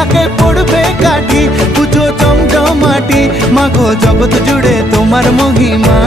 ঢাকে পড়বে কাঠি পুজো চমচমাটি মাগো জগৎ জুড়ে তোমার মহিমা।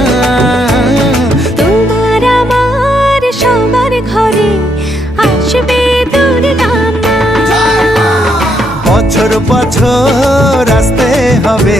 তোমার আমার সবার ঘরে আসবে বছর বছর আসতে হবে।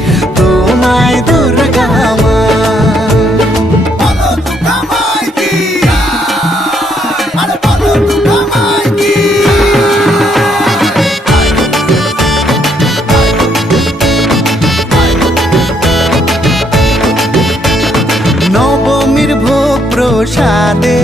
প্রসাদে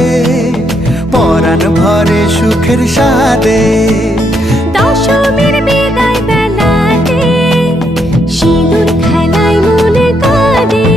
পরাণ ভরে সুখের সাদে দশমীর বিদায় বেলাতে সিঁদুর খেলায় মনে কাঁদে।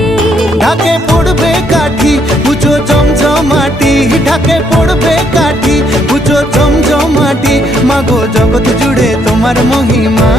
ঢাকে পড়বে কাঠি পুজো জমজমাটি। ঢাকে পড়বে কাঠি পুজো জমজমাটি। মাগো জগৎ জুড়ে তোমার মহিমা।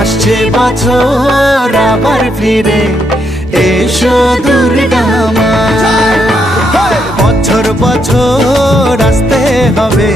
আসছে বছর আবার ফিরে এসো দুর্গা বছর আসতে হবে।